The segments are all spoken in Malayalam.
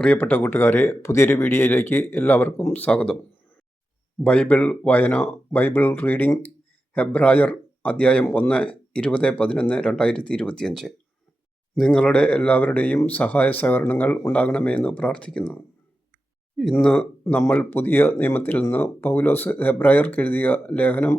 പ്രിയപ്പെട്ട കൂട്ടുകാരെ പുതിയൊരു വീഡിയോയിലേക്ക് എല്ലാവർക്കും സ്വാഗതം. ബൈബിൾ വായന ബൈബിൾ റീഡിംഗ് ഹെബ്രായർ അധ്യായം ഒന്ന് ഇരുപത് പതിനൊന്ന് രണ്ടായിരത്തി ഇരുപത്തിയഞ്ച് നിങ്ങളുടെ എല്ലാവരുടെയും സഹായ സഹകരണങ്ങൾ ഉണ്ടാകണമേ എന്ന് പ്രാർത്ഥിക്കുന്നു. ഇന്ന് നമ്മൾ പുതിയ നിയമത്തിൽ നിന്ന് പൗലോസ് ഹെബ്രായർക്ക് എഴുതിയ ലേഖനം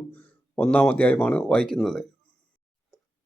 ഒന്നാം അധ്യായമാണ് വായിക്കുന്നത്.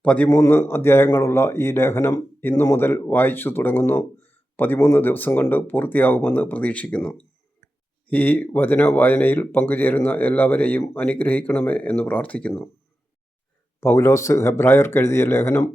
പതിമൂന്ന് അധ്യായങ്ങളുള്ള ഈ ലേഖനം ഇന്നു മുതൽ വായിച്ചു തുടങ്ങുന്നു. പതിമൂന്ന് ദിവസം കൊണ്ട് പൂർത്തിയാകുമെന്ന് പ്രതീക്ഷിക്കുന്നു. ഈ വചന വായനയിൽ പങ്കുചേരുന്ന എല്ലാവരെയും അനുഗ്രഹിക്കണമേ എന്ന് പ്രാർത്ഥിക്കുന്നു. പൗലോസ് ഹെബ്രായർക്ക് എഴുതിയ ലേഖനം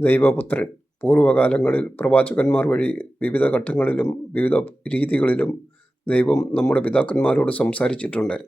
ദൈവപുത്രൻ പൂർവകാലങ്ങളിൽ പ്രവാചകന്മാർ വഴി വിവിധ ഘട്ടങ്ങളിലും വിവിധ രീതികളിലും ദൈവം നമ്മുടെ പിതാക്കന്മാരോട് സംസാരിച്ചിട്ടുണ്ട്.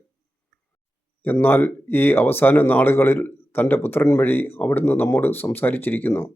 എന്നാൽ ഈ അവസാന നാളുകളിൽ തന്റെ പുത്രൻ വഴി അവിടുന്ന് നമ്മോട് സംസാരിച്ചിരിക്കുന്നു.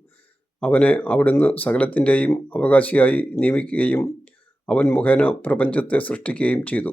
അവനെ അവിടുന്ന് സകലത്തിന്റെയും അവകാശിയായി നിയമിക്കുകയും അവൻ മുഖേന പ്രപഞ്ചത്തെ സൃഷ്ടിക്കുകയും ചെയ്തു.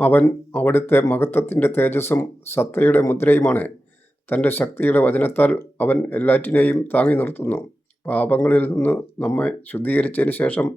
അവൻ അവിടുത്തെ മഹത്വത്തിന്റെ തേജസ്സും സത്തയുടെ മുദ്രയുമാണ്. തന്റെ ശക്തിയുടെ വചനത്താൽ അവൻ എല്ലാറ്റിനെയും താങ്ങി നിർത്തുന്നു. പാപങ്ങളിൽ നിന്ന് നമ്മെ ശുദ്ധീകരിച്ചതിന് ശേഷം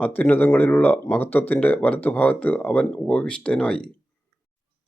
അത്യുന്നതങ്ങളിലുള്ള മഹത്വത്തിന്റെ വലത്തുഭാഗത്ത് അവൻ ഉപവിഷ്ടനായി.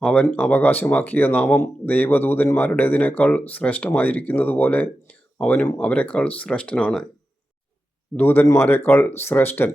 അവൻ അവകാശമാക്കിയ നാമം ദൈവദൂതന്മാരുടേതിനേക്കാൾ ശ്രേഷ്ഠമായിരിക്കുന്നത് അവനും അവരെക്കാൾ ശ്രേഷ്ഠനാണ്. ദൂതന്മാരെക്കാൾ ശ്രേഷ്ഠൻ.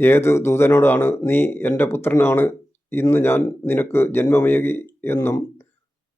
ഏത് ദൂതനോടാണ് നീ എന്റെ പുത്രനാണ്? ഇന്ന് ഞാൻ നിനക്ക് ജന്മമേകി എന്നും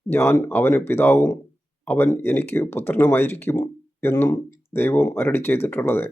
ഞാൻ അവന് പിതാവും അവൻ എനിക്ക് പുത്രനുമായിരിക്കും എന്നും ദൈവം അരടി ചെയ്തിട്ടുള്ളത്.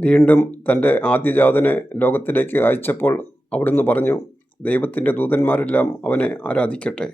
വീണ്ടും തന്റെ ആദ്യജാതനെ ലോകത്തിലേക്ക് അയച്ചപ്പോൾ അവിടുന്ന് പറഞ്ഞു ദൈവത്തിന്റെ ദൂതന്മാരെല്ലാം അവനെ ആരാധിക്കട്ടെ.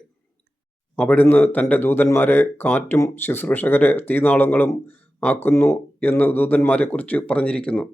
അവിടുന്ന് തന്റെ ദൂതന്മാരെ കാറ്റും ശുശ്രൂഷകരെ തീനാളങ്ങളും ആക്കുന്നു എന്ന് ദൂതന്മാരെക്കുറിച്ച് പറഞ്ഞിരിക്കുന്നു.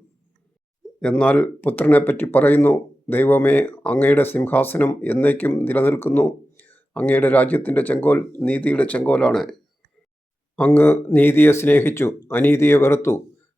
എന്നാൽ പുത്രനെപ്പറ്റി പറയുന്നു ദൈവമേ അങ്ങയുടെ സിംഹാസനം എന്നേക്കും നിലനിൽക്കുന്നു. അങ്ങയുടെ രാജ്യത്തിന്റെ ചെങ്കോൽ നീതിയുടെ ചെങ്കോലാണ്. അങ്ങ് നീതിയെ സ്നേഹിച്ചു അനീതിയെ വെറുത്തു.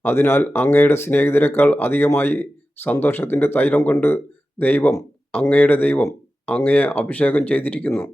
അതിനാൽ അങ്ങയുടെ സ്നേഹിതരെക്കാൾ അധികമായി സന്തോഷത്തിന്റെ തൈലം കൊണ്ട് ദൈവം അങ്ങയുടെ ദൈവം അങ്ങയെ അഭിഷേകം ചെയ്തിരിക്കുന്നു.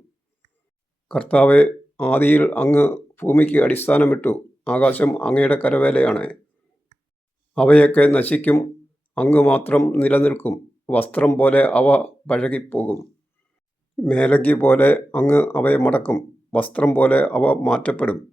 കർത്താവെ ആദിയിൽ അങ്ങ് ഭൂമിക്ക് അടിസ്ഥാനമിട്ടു. ആകാശം അങ്ങയുടെ കരവേലയാണ്. അവയൊക്കെ നശിക്കും. അങ്ങ് മാത്രം നിലനിൽക്കും. വസ്ത്രം പോലെ അവ പഴകിപ്പോകും. മേലകി പോലെ അങ്ങ് അവയെ മടക്കും. വസ്ത്രം പോലെ അവ മാറ്റപ്പെടും.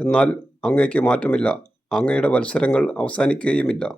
എന്നാൽ അങ്ങയ്ക്ക് മാറ്റമില്ല. അങ്ങയുടെ വത്സരങ്ങൾ അവസാനിക്കുകയുമില്ല.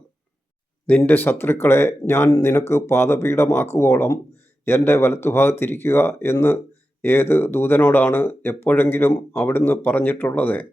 നിന്റെ ശത്രുക്കളെ ഞാൻ നിനക്ക് പാദപീഠമാക്കുവോളം എന്റെ വലത്തുഭാഗത്തിരിക്കുക എന്ന് ഏത് ദൂതനോടാണ് എപ്പോഴെങ്കിലും അവിടുന്ന് പറഞ്ഞിട്ടുള്ളത്?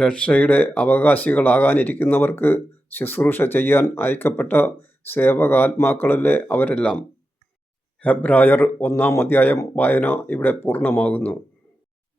രക്ഷയുടെ അവകാശികളാകാനിരിക്കുന്നവർക്ക് ശുശ്രൂഷ ചെയ്യാൻ അയക്കപ്പെട്ട സേവകാത്മാക്കളല്ലേ അവരെല്ലാം? ഹെബ്രായർ ഒന്നാം അധ്യായം വായന ഇവിടെ പൂർണമാകുന്നു.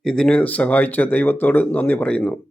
ഇതിന് സഹായിച്ച ദൈവത്തോട് നന്ദി പറയുന്നു.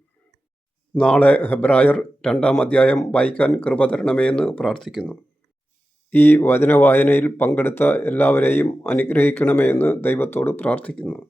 നാളെ ഹെബ്രായർ രണ്ടാം അധ്യായം വായിക്കാൻ കൃപ തരണമേ എന്ന് പ്രാർത്ഥിക്കുന്നു. ഈ വചനവായനയിൽ പങ്കെടുത്ത എല്ലാവരെയും അനുഗ്രഹിക്കണമേ എന്ന് ദൈവത്തോട് പ്രാർത്ഥിക്കുന്നു.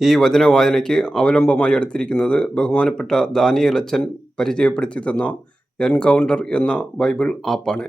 ഈ വചനവായനയ്ക്ക് അവലംബമായി എടുത്തിരിക്കുന്നത് ബഹുമാനപ്പെട്ട ദാനിയൽ അച്ഛൻ പരിചയപ്പെടുത്തി തന്ന എൻകൗണ്ടർ എന്ന ബൈബിൾ ആപ്പാണ്.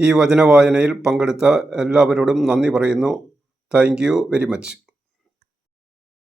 ഈ വചനവായനയിൽ പങ്കെടുത്ത എല്ലാവരോടും നന്ദി പറയുന്നു. Thank you very much.